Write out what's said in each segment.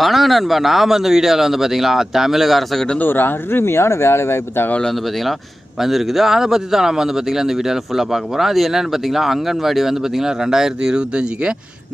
வணக்கம் நண்பா நாம் இந்த வீடியோவில் வந்து பார்த்தீங்களா தமிழக அரசுகிட்டேருந்து ஒரு அருமையான வேலை வாய்ப்பு தகவல் வந்து பார்த்தீங்களா வந்திருக்குது. அதை பற்றி தான் நம்ம வந்து பார்த்திங்கன்னா இந்த வீடியோவில் ஃபுல்லாக பார்க்க போகிறோம் அது என்னென்னு பார்த்தீங்கன்னா அங்கன்வாடி வந்து பார்த்திங்கன்னா ரெண்டாயிரத்தி இருபத்தஞ்சிக்கு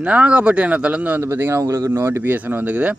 நாகப்பட்டினத்துலேருந்து வந்து பார்த்திங்கன்னா உங்களுக்கு நோட்டிஃபிகேஷன் வந்துக்குது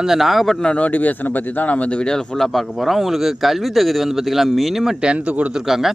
அந்த நாகப்பட்டினம் நோட்டிஃபிகேஷனை பற்றி தான் நம்ம இந்த வீடியோவில் ஃபுல்லாக பார்க்க போகிறோம் உங்களுக்கு கல்வி தகுதி வந்து பார்த்திங்கன்னா மினிமம் டென்த்து கொடுத்துருக்காங்க.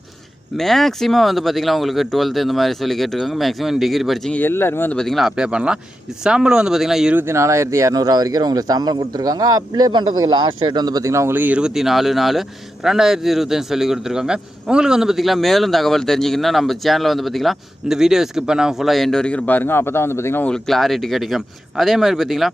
மேக்ஸிமம் வந்து பார்த்திங்கன்னா உங்களுக்கு டுவெல்த்து இந்த மாதிரி சொல்லி கேட்டிருக்காங்க. மேக்ஸிமம் டிகிரி படிச்சிங்க எல்லாருமே வந்து பார்த்திங்கன்னா அப்ளை பண்ணலாம். சம்பளம் வந்து பார்த்திங்கன்னா இருபத்தி நாலாயிரத்தி இரநூறுவா வரைக்கும் உங்களுக்கு சம்பளம் கொடுத்துருக்காங்க. அப்ளை பண்ணுறதுக்கு லாஸ்ட் டேட் வந்து பார்த்திங்கன்னா உங்களுக்கு இருபத்தி நாலு நாலு ரெண்டாயிரத்தி இருபத்தஞ்சு சொல்லி கொடுத்துருக்காங்க. உங்களுக்கு வந்து பார்த்திங்கன்னா மேலும் தகவல் தெரிஞ்சிங்கன்னா நம்ம சேனலில் வந்து பார்த்திங்கன்னா இந்த வீடியோ ஸ்கிப் பண்ணாமல் ஃபுல்லாக எண்டு வரைக்கும் பாருங்கள் அப்போ தான் வந்து பார்த்திங்கன்னா உங்களுக்கு கிளாரிட்டி கிடைக்கும். அதே மாதிரி பார்த்திங்கன்னா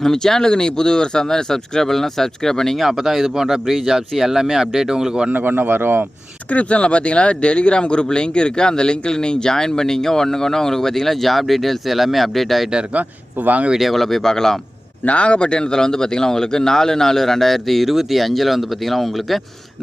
நம்ம சேனலுக்கு நீங்கள் புது வருஷம் இருந்தால் சப்ஸ்கிரைப் பண்ணலாம் சப்ஸ்கிரைப் பண்ணிங்க. அப்போ தான் இது போன்ற ப்ரீ ஜாப்ஸ் எல்லாமே அப்டேட் உங்களுக்கு ஒன்று ஒன்று வரும் டிஸ்கிரிப்ஷனில் பார்த்தீங்கன்னா டெலிகிராம் குரூப் லிங்க் இருக்குது அந்த லிங்க்கில் நீங்கள் ஜாயின் பண்ணிங்க. ஒன்று ஒன்று உங்களுக்கு பார்த்தீங்கன்னா ஜாப் டீட்டெயில்ஸ் எல்லாமே அப்டேட் ஆகிட்டே இருக்கும். இப்போ வாங்க வீடியோக்குள்ளே போய் பார்க்கலாம். நாகப்பட்டினத்தில் வந்து பார்த்திங்கன்னா உங்களுக்கு நாலு நாலு ரெண்டாயிரத்தி இருபத்தி அஞ்சில் வந்து பார்த்திங்கன்னா உங்களுக்கு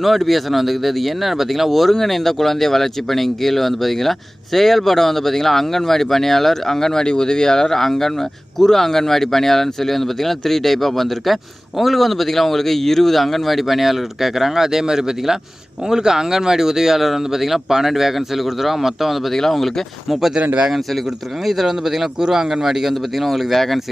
நோட்டிஃபிகேஷன் வந்துக்குது அது என்னென்னு பார்த்தீங்கன்னா ஒருங்கிணைந்த குழந்தை வளர்ச்சி பணியின் கீழ் வந்து பார்த்திங்கன்னா செயல்படம் வந்து பார்த்திங்கன்னா அங்கன்வாடி பணியாளர் அங்கன்வாடி உதவியாளர் அங்கன் குறு அங்கன்வாடி பணியாளர்னு சொல்லி வந்து பார்த்திங்கன்னா த்ரீ டைப்பாக வந்திருக்கு உங்களுக்கு வந்து பார்த்திங்கன்னா உங்களுக்கு இருபது அங்கன்வாடி பணியாளர் கேட்குறாங்க அதே மாதிரி பார்த்திங்கன்னா உங்களுக்கு அங்கன்வாடி உதவியாளர் வந்து பார்த்திங்கன்னா பன்னெண்டு வேகன்சி சொல்லி கொடுத்துருவாங்க மொத்தம் வந்து பார்த்திங்கன்னா உங்களுக்கு முப்பத்தி ரெண்டு வேகன்சி சொல்லி கொடுத்துருக்காங்க இதில் வந்து பார்த்திங்கன்னா குறு அங்கன்வாடிக்கு வந்து பார்த்திங்கன்னா உங்களுக்கு வேகன்சி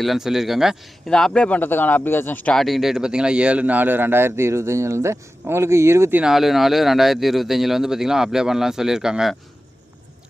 இல்லைன்னு சொல்லியிருக்காங்க இதை அப்ளை பண்ணுறதுக்கான அப்ளிகேஷன் ஸ்டார்டிங் டேட் பார்த்திங்கன்னா ஏழு நாலு ரெண்டாயிரத்தி இருபத்தஞ்சிலேருந்து உங்களுக்கு இருபத்தி நாலு நாலு ரெண்டாயிரத்தி இருபத்தஞ்சில் வந்து பார்த்திங்கன்னா அப்ளை பண்ணலாம்னு சொல்லியிருக்காங்க.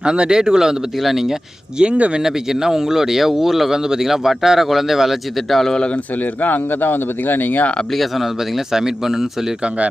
அந்த டேட்டுக்குள்ளே வந்து பார்த்திங்கன்னா நீங்கள் எங்கே விண்ணப்பிக்கணும்னா உங்களுடைய ஊரில் வந்து பார்த்திங்கன்னா வட்டார குழந்தை வளர்ச்சி திட்ட அலுவலகம்னு சொல்லியிருக்கோம் அங்கே தான் வந்து பார்த்திங்கன்னா நீங்கள் அப்ளிகேஷன் வந்து பார்த்திங்கன்னா சப்மிட் பண்ணணும்னு சொல்லியிருக்காங்க.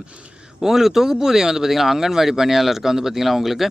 உங்களுக்கு தொகுப்பூதியம் வந்து பார்த்திங்கன்னா அங்கன்வாடி பணியாளருக்கு வந்து பார்த்திங்கன்னா உங்களுக்கு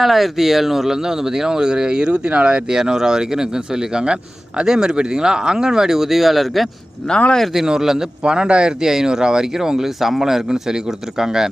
ஏழாயிரத்தி எழுநூறுலேருந்து வந்து பார்த்திங்கன்னா உங்களுக்கு இருபத்தி நாலாயிரத்தி இரநூறுவா வரைக்கும் இருக்குன்னு சொல்லியிருக்காங்க. அதே மாதிரி பார்த்திங்கன்னா அங்கன்வாடி உதவியாளருக்கு நாலாயிரத்தி நூறுலேருந்து பன்னெண்டாயிரத்தி ஐநூறுரூவா வரைக்கும் உங்களுக்கு சம்பளம் இருக்குன்னு சொல்லி கொடுத்துருக்காங்க.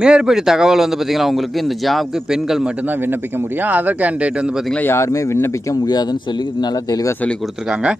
மேற்படி தகவல் வந்து பார்த்திங்கன்னா உங்களுக்கு இந்த ஜாப்க்கு பெண்கள் மட்டும்தான் விண்ணப்பிக்க முடியும். அதர் கேண்டிடேட் வந்து பார்த்திங்கன்னா யாருமே விண்ணப்பிக்க முடியாதுன்னு சொல்லி நல்லா தெளிவாக சொல்லி கொடுத்துருக்காங்க.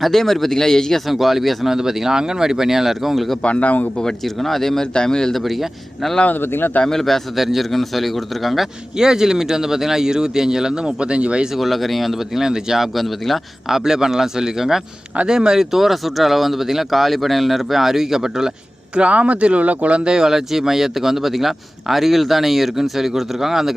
அதே மாதிரி பார்த்திங்களா எஜுகேஷன் குவாலிஃபிகேஷன் வந்து பார்த்திங்கன்னா அங்கன்வாடி பணியாளருக்கு உங்களுக்கு பன்னெண்டாம் வகுப்பு படிச்சிருக்கணும் அதே மாதிரி தமிழ் எழுத படிக்க நல்லா வந்து பார்த்திங்கன்னா தமிழ் பேச தெரிஞ்சிருக்குன்னு சொல்லி கொடுத்துருக்காங்க. ஏஜ் லிமிட் வந்து பார்த்திங்கன்னா இருபத்தி அஞ்சுலேருந்து முப்பத்தஞ்சு வயசுக்குள்ளக்கிறீங்க வந்து பார்த்திங்கன்னா இந்த ஜாப்க்கு வந்து பார்த்திங்கன்னா அப்ளை பண்ணலாம்னு சொல்லியிருக்காங்க. அதே மாதிரி தூர சுற்றளவு வந்து பார்த்திங்கன்னா காலி பணிகள் நிரப்ப அறிவிக்கப்பட்டுள்ள கிராமத்தில் உள்ள குழந்தை வளர்ச்சி மையத்துக்கு வந்து பார்த்திங்கன்னா அருகில் தான் நீங்கள் இருக்குன்னு சொல்லி கொடுத்துருக்காங்க. அந்த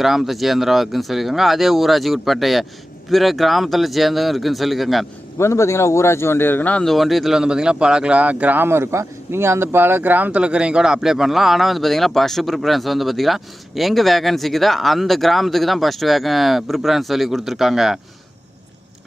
கிராமத்தை சேர்ந்தவா இருக்குன்னு சொல்லியிருக்காங்க. அதே ஊராட்சி உட்பட்ட பிற கிராமத்தில் சேர்ந்தும் இருக்குதுன்னு சொல்லியிருக்காங்க. இப்போ வந்து பார்த்திங்கன்னா ஊராட்சி ஒன்றியம் இருக்குன்னா அந்த ஒன்றியத்தில் வந்து பார்த்திங்கன்னா பல கிரா கிராமம் இருக்கும். நீங்கள் அந்த பல கிராமத்தில் இருக்கிறவங்க கூட அப்ளை பண்ணலாம். ஆனால் வந்து பார்த்திங்கன்னா ஃபஸ்ட்டு ப்ரிஃபரன்ஸ் வந்து பார்த்திங்கன்னா எங்கே வேகன்சிக்கு தான் அந்த கிராமத்துக்கு தான் ஃபஸ்ட்டு வேக ப்ரிஃபரன்ஸ் சொல்லி கொடுத்துருக்காங்க.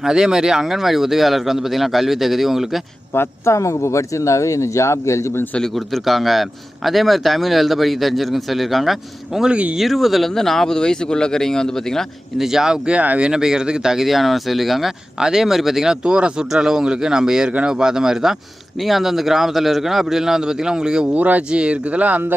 அதே மாதிரி அங்கன்வாடி உதவியாளருக்கு வந்து பார்த்திங்கன்னா கல்வி தகுதி உங்களுக்கு பத்தாம் வகுப்பு படிச்சிருந்தாவே இந்த ஜாப்க்கு எலிஜிபிள்னு சொல்லி கொடுத்துருக்காங்க. அதே மாதிரி தமிழ் எழுத படிக்க தெரிஞ்சிருக்குன்னு சொல்லியிருக்காங்க. உங்களுக்கு இருபதுலேருந்து நாற்பது வயசுக்குள்ளக்கிறவங்க வந்து பார்த்திங்கன்னா இந்த ஜாப்க்கு விண்ணப்பிக்கிறதுக்கு தகுதியானவங்க சொல்லியிருக்காங்க. அதே மாதிரி பார்த்திங்கன்னா தூர சுற்றளவு உங்களுக்கு நம்ம ஏற்கனவே பார்த்த மாதிரி தான். நீங்கள் அந்தந்த கிராமத்தில் இருக்கணும். அப்படி இல்லைனா வந்து பார்த்திங்கன்னா உங்களுக்கு ஊராட்சி இருக்குதுல அந்த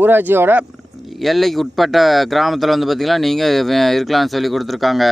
ஊராட்சியோட எல்லைக்கு உட்பட்ட கிராமத்தில் வந்து பார்த்திங்கன்னா நீங்கள் இருக்கலாம்னு சொல்லி கொடுத்துருக்காங்க.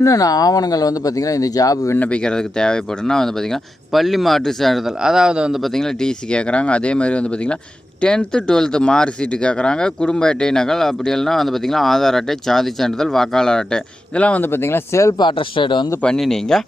இன்னொன்று ஆவணங்கள் வந்து பார்த்திங்கன்னா இந்த ஜாப் விண்ணப்பிக்கிறதுக்கு தேவைப்படும்னா வந்து பார்த்திங்கன்னா பள்ளி மாற்று சான்றிதழ் அதாவது வந்து பார்த்திங்கன்னா டிசி கேட்குறாங்க அதே மாதிரி வந்து பார்த்திங்கன்னா டென்த்து டுவெல்த்து மார்க் ஷீட்டு கேட்குறாங்க குடும்ப அட்டை நகல் அப்படி இல்லைனா வந்து பார்த்திங்கன்னா ஆதார் அட்டை சாதி சான்றிதழ் வாக்காளர் அட்டை. இதெல்லாம் வந்து பார்த்திங்கன்னா செல்ஃப் அட்டஸ்டேட் வந்து பண்ணி நீங்கள்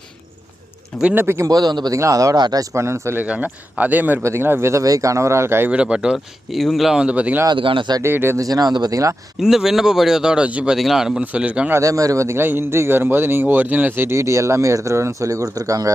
விண்ணப்பிக்கும் போது வந்து பார்த்திங்கன்னா அதோட அட்டாச் பண்ணுன்னு சொல்லியிருக்காங்க. அதேமாதிரி பார்த்திங்கன்னா விதவை கணவரால் கைவிடப்பட்டோர் இவங்களாம் வந்து பார்த்திங்கன்னா அதுக்கான சர்டிஃபிகேட் இருந்துச்சுன்னா வந்து பார்த்திங்கன்னா இந்த விண்ணப்ப படிவத்தோட வச்சு பார்த்திங்கன்னா அனுப்புன்னு சொல்லியிருக்காங்க. அதேமாதிரி பார்த்திங்கன்னா இன்றைக்கு வரும்போது நீங்கள் ஒரிஜினல் சர்டிஃபிகேட் எல்லாமே எடுத்துகிட்டு வரணும்னு சொல்லி கொடுத்துருக்காங்க.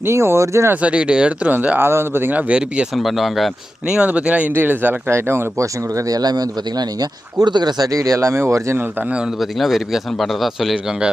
நீங்கள் ஒரிஜினல் சர்டிஃபிகேட் எடுத்துகிட்டு வந்து அதை வந்து பார்த்திங்கன்னா வெரிஃபிகேஷன் பண்ணுவாங்க நீங்கள் வந்து பார்த்திங்கன்னா இன்டர்வியூவில் செலக்ட் ஆகிட்டு உங்களுக்கு போஸ்டிங் கொடுக்குறது எல்லாமே வந்து பார்த்திங்கன்னா நீங்கள் கொடுத்துக்கிற சர்டிஃபிகேட் எல்லாமே ஒரிஜினல் தானே வந்து பார்த்திங்கன்னா வெரிஃபிகேஷன் பண்ணுறதா சொல்லியிருக்காங்க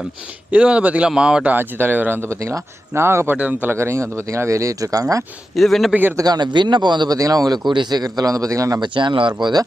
இது வந்து பார்த்திங்கன்னா மாவட்ட ஆட்சித்தலைவர் வந்து பார்த்திங்கன்னா நாகப்பட்டினம் தலைக்கரையும் வந்து பார்த்திங்கன்னா வெளியிட்டிருக்காங்க இது விண்ணப்பிக்கிறதுக்கான விண்ணப்பம் வந்து பார்த்திங்கன்னா உங்களுக்கு கூடிய சீக்கிரத்தில் வந்து பார்த்திங்கன்னா நம்ம சேனலில் வரப்போகுது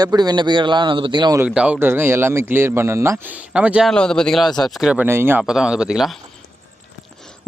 எப்படி விண்ணப்பிக்கிறலாம்னு வந்து பார்த்திங்கன்னா உங்களுக்கு டவுட் இருக்கும் எல்லாமே கிளியர் பண்ணணும்னா நம்ம சேனலில் வந்து பார்த்திங்கன்னா சப்ஸ்கிரைப் பண்ணுவீங்க அப்போ தான் வந்து பார்த்திங்கன்னா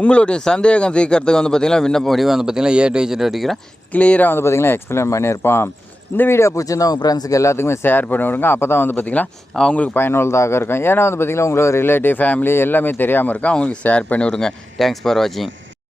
உங்களுடைய சந்தேகம் தீர்க்கறதுக்கு வந்து பார்த்திங்கன்னா விண்ணப்ப முடிவு வந்து பார்த்திங்கன்னா ஏ டு இஜெட் அடிக்கிறேன். கிளியராக வந்து பார்த்திங்கன்னா எக்ஸ்பிளைன் பண்ணியிருப்பான் இந்த வீடியோ பிடிச்சிருந்தா உங்கள் ஃப்ரெண்ட்ஸுக்கு எல்லாத்துக்குமே ஷேர் பண்ணி விடுங்க. அப்போ தான் வந்து பார்த்திங்கன்னா அவங்களுக்கு பயனுள்ளதாக இருக்கும். ஏன்னா வந்து பார்த்திங்கன்னா உங்களோட ரிலேட்டிவ் ஃபேமிலி எல்லாமே தெரியாமல் இருக்கும். அவங்களுக்கு ஷேர் பண்ணி விடுங்க. தேங்க்ஸ் ஃபார் வாட்சிங்